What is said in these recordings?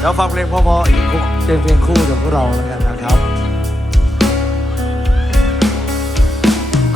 เดี๋ยวฟังเพลงเพอๆอีกเป็นเพลงคู่ของพวกเราแล้วกันนะครับ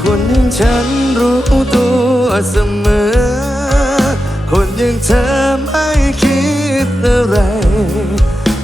คนอย่างฉันรู้ตัวเสมอ คนอย่างเธอไม่คิดอะไร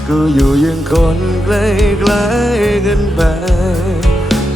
ก็อยู่ยังคนใกล้ๆกันไป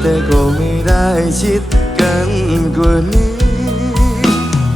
แต่ก็ไม่ได้ชิดกันกว่านี้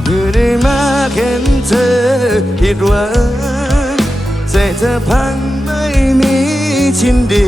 เมื่อได้มาเห็นเธอผิดหวัง ใจเธอพังไม่มีชิ้นดี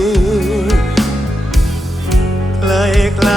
ไกลไกล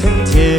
ทั้งที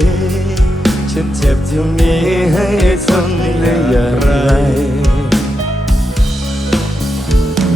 ฉันเจ็บที่มีให้ทนได้อย่างไร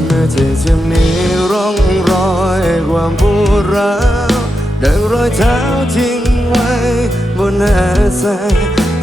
เมื่อเธอจะมีร่องรอยความปวดร้าวดังรอยเท้าทิ้งไว้บนหน้าทราย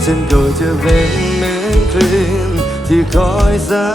ฉันก็จะเป็นเหมือนคลื่นที่คอยสา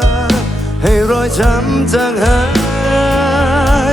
ให้รอยช้ำจางหา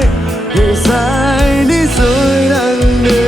ยให้สายนี้สวยดังเดิ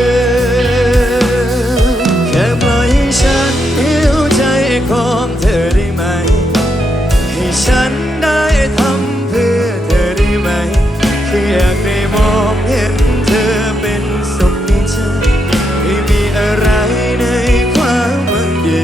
มแค่ปล่อยให้ฉันหิวใจของเธอได้ไหม ให้ฉันได้ทำเพื่อเธอได้ไหมแค่อยากได้มองเห็นเธอเป็นสุขในใจไม่มีอะไรในความหวังดี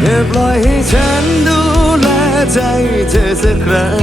แค่ปล่อยให้ฉันดู ใจเธอสักครั้ง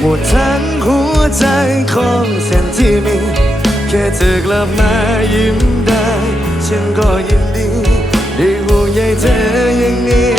หมดทั้งหัวใจของฉันที่มี แค่เธอกลับมายิ้มได้ ฉันก็ยินดีได้ห่วงใยเธออย่างนี้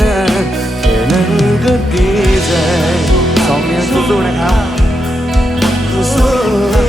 นานๆแค่นั้นก็ดีใจสองนิ้วสู้ๆนะครับสู้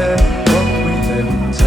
อฉันก็ไม่เต็มใจ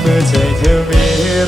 เมื่อใจเธอมี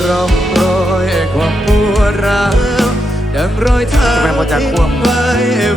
ร่องรอยความปวดร้าวดังรอยเท้าทิ้งไว้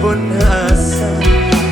บนหาดทราย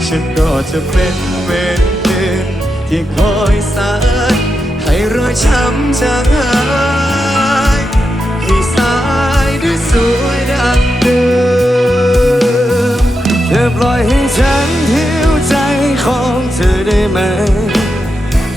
ฉันก็จะเป็นเหมือนคลื่นที่คอยสานให้รอยช้ำจางหาย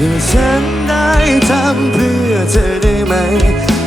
ให้ฉันได้ทำเพื่อเธอได้ไหม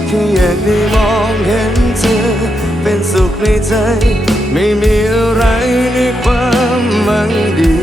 แค่อยากได้มองเห็นเธอ เป็นสุขในใจ ไม่มีอะไรในความหวังดี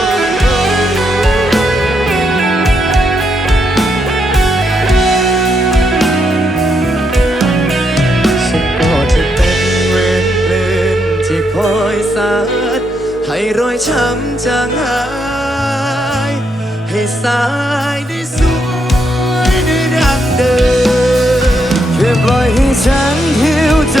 ฉันหิวใจ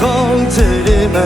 ของเธอได้ไหม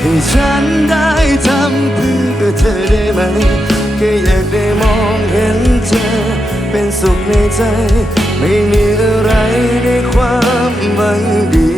ให้ฉันได้ทำเพื่อเธอได้ไหมแค่อยากได้มองเห็นเธอ เป็นสุขในใจ ไม่มีอะไรในความหวังดี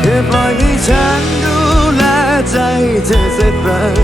แค่ปล่อยให้ฉันดูแลใจเธอสักครั้ง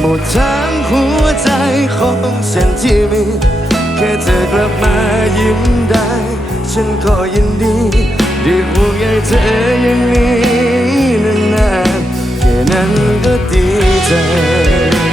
หมดทั้งหัวใจของฉันที่มี แค่เธอกลับมายิ้มได้ ฉันก็ยินดีได้ห่วงใยเธออย่างนี้นานๆแค่นั้นก็ดีใจ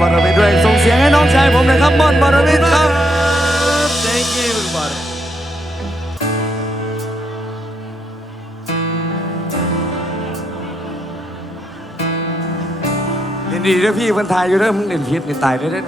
บารมีด้วยส่งเสียงให้น้องชายผมหนะครับม่อนบารมีครับ Thank you everybody ยินดีด้วยพี่เพันทายอยู่เด้อมึงเด่นพิษนี่ตายได้อเด้อ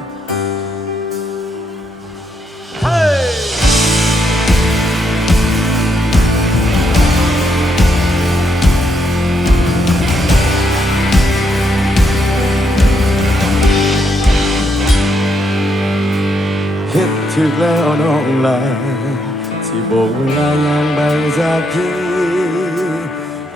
ถึกแล้วน้องลาที่โบกเวลายางใบจากพี่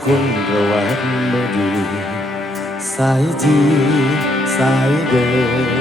คนระวัติบ่ดี สายทีสายเดิ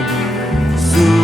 นสู่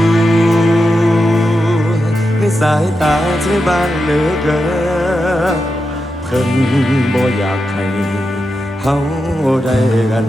ในสายตาที่บางเหลือเกินเพิ่นบ่อยากให้เฮาได้กัน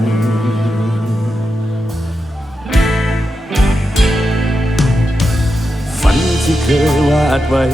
ที่เคยวาดไว้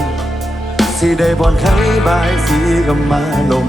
สิได้บอนไขบายสีก็มาลม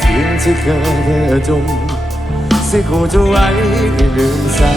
สิ่งที่เคยเธอจม สิกูจะไว้ให้ลืมสา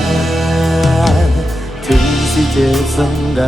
ถึงสิเจ็บสังใด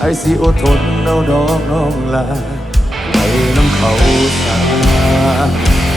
ไอ้สิอดทนเอาดอกน้องลาให้น้ำเขาสา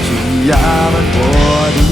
ฉีดยามันพอดี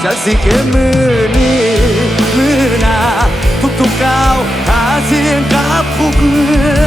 โอ้โอ้จะสิเกมือนี้มือนาทุกๆกก้าวหาเสียงกับผู้เพื่อ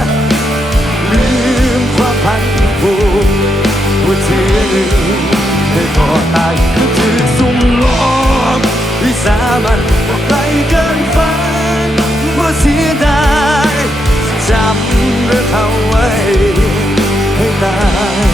ลืมความพันผูกว่าเธอหนึ่งเคยก่อตายคือถือสุ่มหลอกวิสามันว่าไกลเกินฝันว่าเสียดายจำเรื่องเขาไว้ให้ตาย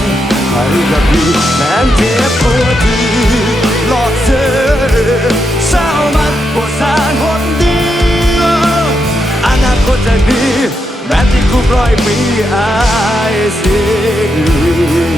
ให้กับพี่แม้เจ็บปวดที่ หลอกเธอเศร้ามันปวดสารคนเดียวอนาคตจะดีแม้ที่คุกร้อยปีอายเสีย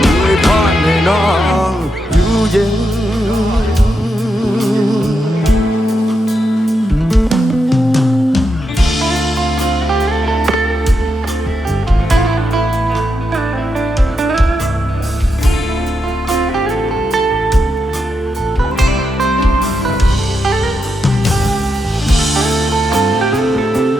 อวยพรให้น้องอยู่เย็น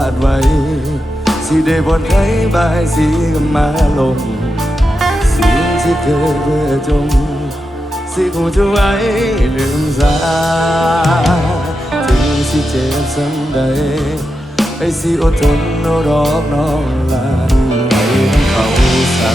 าดไว้ สิได้บนไขบายสีก็มาลงสิ่งที่เคยเพื่อจมสิกูจะไว้ลืมสาถึงสิเจ็บสังใดไอ้สิอดทนเอาดอกน้องลาไปน้เขาสา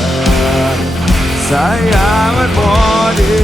สายยามันพอดี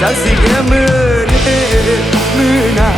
จากสิเกมือนี้มือ หน้า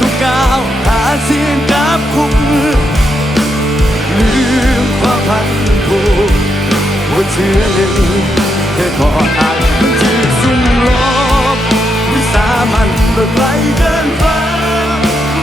ทุกๆก้าวหาเสียงกับคุ้มลืมความพันผูกว่าเชื่อหนึ่งเคยขออายมันจืดสุ่มลบวิสามันเมื่อไกลเกินฟ้า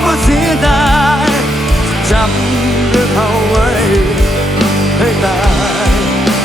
ว่าเสียดายจำเรื่องเขาไว้ให้ตาย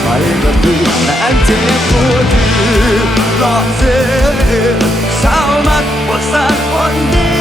ไปกับพี่แม้เจ็บปวด ที่หลอกเสียสาวมักปวดสากคนดี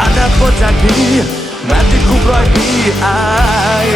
อนาคตจะดีแม้ที่คุกร้อยปีอาย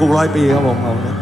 คุกร้อยปีครับผมเอาเนี่ย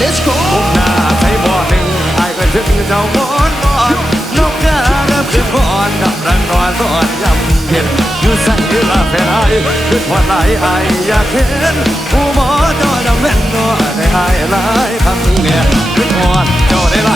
Let's go ผมหน้าใช้บ่อหนึ่งไอ้ก็ถึงเจ้าบ่อนบ่อนนกกาเริ่มขึ้นก่อนดับรันนอนตอนยำเย็นอยู่ใส่ลาแฟนไอ้ขึ้นพอดไหลไอ้อยากเห็นผู้หมอจอดำแม่นนอได้ไอ้หลายคำเนี่ยขึ้นพอดจ้าได้ไหล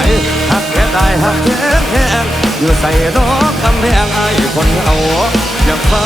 หักแค่ได้หักแค่แห้งอยู่ใส่ดอกคำแพงไอ้คนเอาอย่าเฝ้า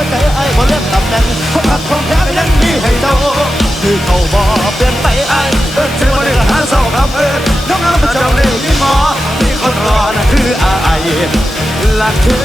หัวใจไอ้บ่เล่นตำแหน่งคนหักของแท้ก็ยังมีให้เจ้า คือเขาบอกเปลี่ยนไปไอ้เอิ้นชื่อว่าได้หาเศร้าครับเอิ้นน้องเอาพระเจ้าเลยมีหมอมีคนรอนะคืออายหลักคือ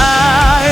อาย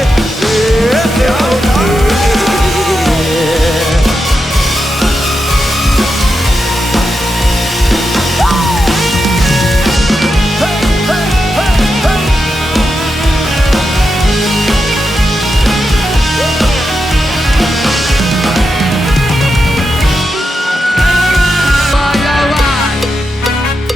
เดี๋ยว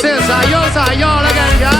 เศษสายย่อสายย่อแล้วกันจ้า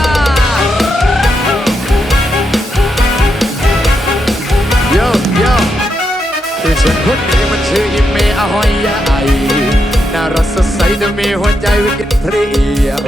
โยโย่ที่ฉันคนนี้มันชื่ออิเมอหอยยาไอน่ารักสดใสแต่มีหัวใจวิกฤตเพรียว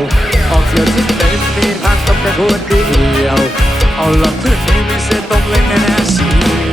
ออกเที่ยวที่ไหนมีทางต้องแต่คนเดียวเอาลำขึ้นนี้มีเส้นตรงเลยแน่เชี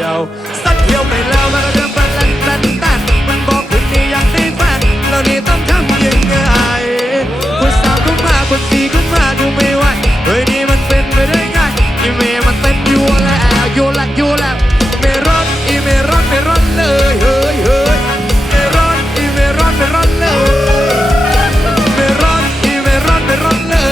ยวสักเที่ยวไปแล้วมันก็เดินไปเล่นเต้นเต้นมันบอกคืนนี้อยากได้แฟนแล้วนี่ต้องทำยังไง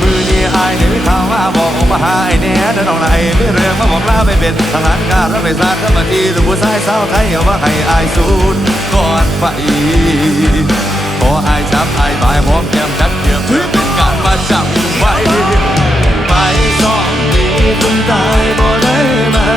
มือนี้อายนี่ข่าวว่าบอกมาหาไอ้แน่เดินออกไหนมีเรื่องมาบอกลาไปเป็นทหารการรับไปสาดมาทีลูกผู้ชายสาวไทยเอาว่าให้อายสูดก่อนไปขออายจับอายบายหอมแก้มจัดเดียวเพื่อเป็นการมาจับไว้ไปสองปีคุณตายบ่ได้มา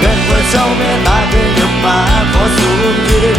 เกินกว่าเจ้าเมตตาเพียงหยุดมาขอสูญยืน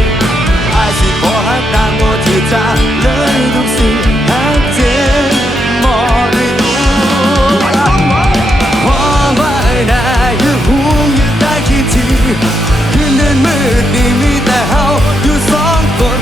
อายสิขอหักนางโมที่จาเลยทุกสิ่งหักเจ็บ คืนเดินมืดนี่มีแต่เฮาอยู่สองคน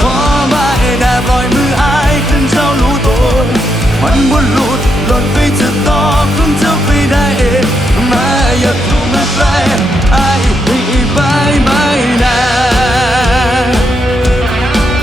ขอมาให้ได้ปล่อยมืออายขึ้นเจ้ารู้ตัวมันบุหลุดหล่นไปจะต่อคุณเจ้าไปได้เองมาอย่าถูกมาใกล้อายให้ไปไม่ได้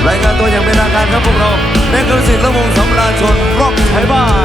รายงานตัวอย่างเป็นทางการครับพวกเราเป็นกระสิทธิ์และวงสำราญชนรอกไทยบ้าน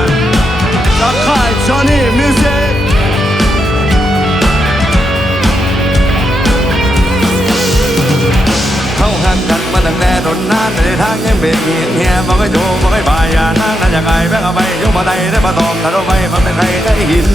ตั้งแต่โดนนานในทางยังเป็นเหียนเฮียบอกให้โจบอกให้บายอย่านั่งนั่นยังไงแม่เอาไปยกมาได้ได้มาตองถ้าเราไม่มันเป็นใครได้หิน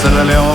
สละเร็ว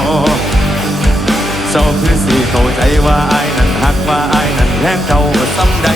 เจ้าคือสิเข้าใจว่าไอ้ายนั้นหักว่าไอ้ายนั้นแทงเจ้าซ้ำใด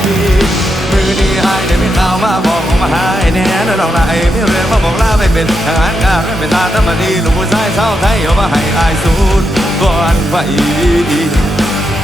มือนี้ไอ้ายได้มีข่าวมาบอกมาหาไอ้แน่นั่นดอกละไอ้มีเรื่องมาบอกลาไปเป็นทหารการไม่เป็นตาธรรมดีลูกผู้ชายเศร้าไทยเอามาให้ไอ้ายสูดก่อนไป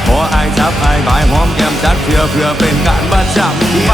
ขออายจับอ้ยบายหอมแก้มจัดเพื่อเพื่อเป็นการประจำไป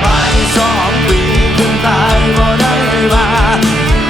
ไปสองปีคุณตายบ่ได้มา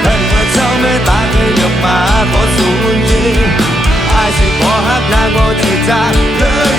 ท่าเจ้าไม่ตาเให้ยกมาขอสูญยิงอายสิขอหักนางโง่ใจจ้าเลย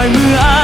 time I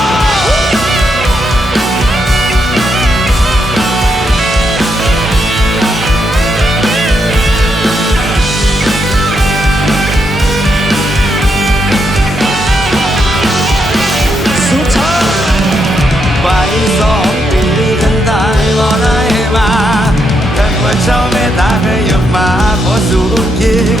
สูงยิง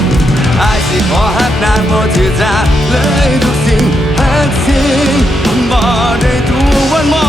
อายสิขอหักนางโมถือจากเลยทุกสิ่งหักสิ่งบ่ได้ดูวันมอ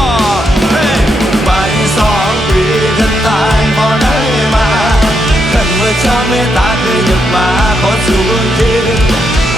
ไปสองปีกันตายบ่ได้มาขันเมื่อเช้าเมตาเคยหยุดมาขอสูงยิง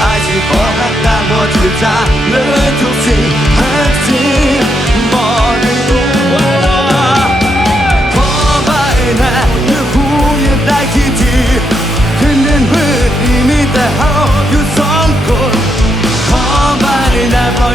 อายสิขอหักนางโมถือจะเลยทุกสิ่งหักสิ่ง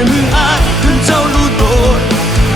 อยมืออายคุณเจ้ารู้โดด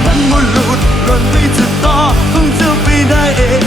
มันหมหลุดรอนไม่จะต่อคงจะไปได้เอง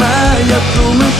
มาอยากรู้มัน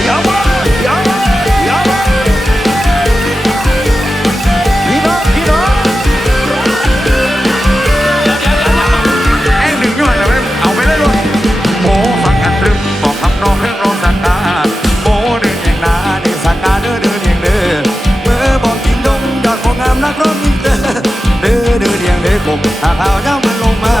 ผมหาขาวเจ้ามันลงไม้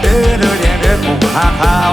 เดือเดือแดงเดือผมหาขาว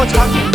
我曾。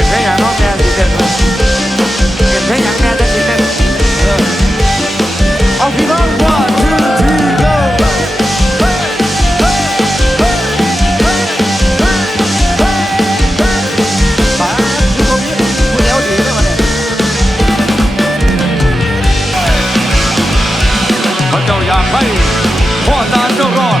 รอด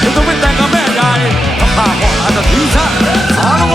ถึงต้องไปแต่งกับแม่ใหญ่ต้องฆ่าพ่ออาจจะทิ้งชา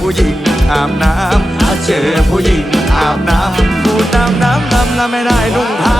ผู้หญิงอาบน้ำถ้าเจอผู้หญิงอาบน้ำพูดน้ำน้ำน้ำละไม่ได้นุ่งผ้า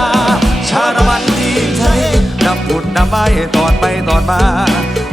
ชาละวันดีใจดำผุดดำใบตอนไปตอนมา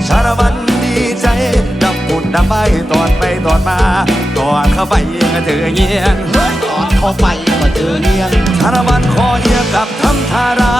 ชาละวันดีใจดำผุดดำใบตอนไปตอนมาตอนเข้าไปก็เจอเงียงกอดเข้าไปก็เจอเนียงชาละวันคอเอียกับทำทารา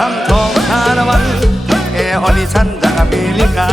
ทำทองชาละวันแอร์ออดิชั่นจากอเมริกา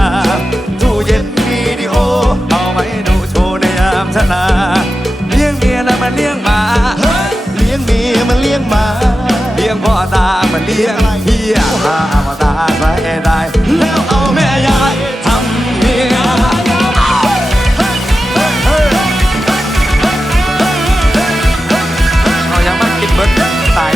ยมันเลี้ยงมาเลี้ยงพ่อตามันเลี้ยง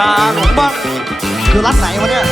สาหลงบักคือรัดไหนวะเนี่ย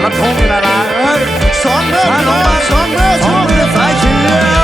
กระทงนาราเอ้ยสองมือสาหลงบักสองมือสองมือสายเชีย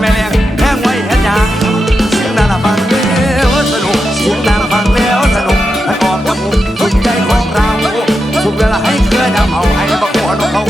แรงแพงไว้เห็นยางเสียงดังฟังแล้วสนุกเสียงดังฟังแล้วสนุกให้ออกจมูกทุกใจของเราทุกเวลาให้เคยดำเอาให้บักหัวนกเขา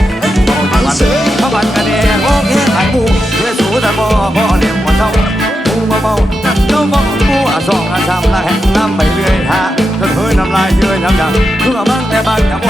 บอกมันเพราะมันกระเดงโอเคไข่หมูเพื่อสู้แต่บ่พ่อเลี้ยงมันเท่าปูมาเมาน้ำเจ้ามองปูอะสองอะสามละแห่งน้ำไปเรื่อยฮะจนเฮ้ยน้ำลายเย้ยน้ำดำคือว่าบางแต่บางแต่ว่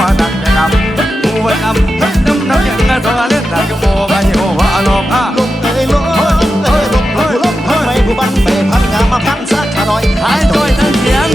สักขาน้อยหายตัวทั้งเสียง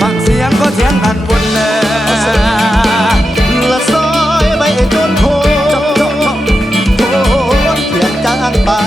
ฟังเสียงก็เสียงกันบนเลยละซอยไปจนโคโอ้เขียนกลางป่า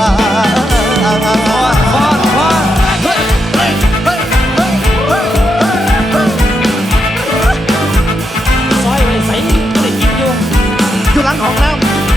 อยู่หลังของน้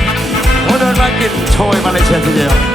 ำโอ้เดินมากินโชยมาเลยเชียวทีเดียว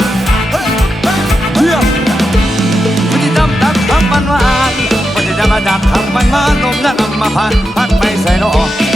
มาพันพันไม่ใส่นอ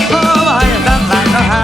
เออมาให้ตั้งสายนะฮะ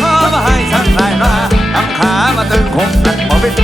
เออมาให้ตั้งสายนะทำขามาตึงคงกันบ่บิด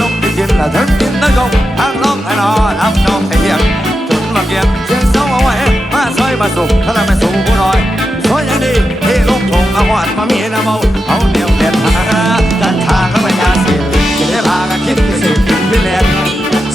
ลมที่กินละถึงกินนั่งกงทางลมให้นอนทำนองให้เหี่ยมจนมาเกียบเสียงเศร้าเอาไว้มาซอยมาสุกถ้าเราไม่สูงผู้น้อยซอยอย่างดีเฮ้ลงทงเอาหวานมามีน้ำเมาเอาเดียวเด็ดหากันทางก็ไม่ยาสิจะได้พากันคิดสิพิเลน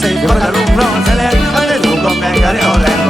สิที่มันจะลุกร้อนแสลงไม่ได้ถูกลมแรงก็ได้เอาแรง